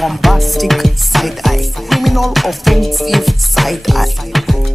bombastic side eye, criminal offensive side eye.